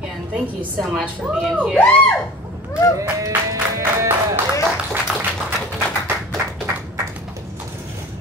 Again, thank you so much for being here.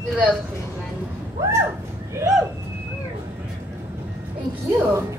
We love Cleveland. Thank you.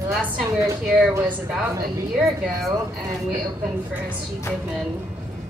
The last time we were here was about a year ago, and we opened for S.G. Goodman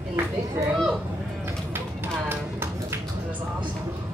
in the big room. Um, it was awesome.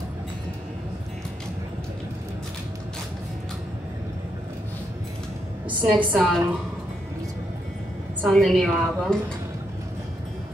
This next song, it's on the new album.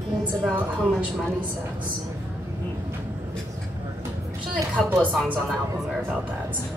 And it's about how much money sucks. Actually, a couple of songs on the album are about that. so.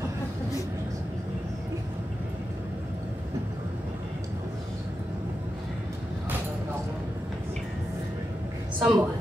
Somewhat.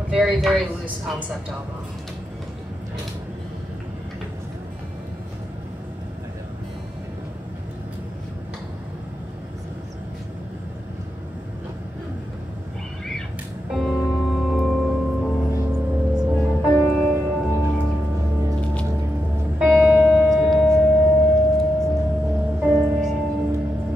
A very, very loose concept album.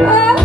Oh.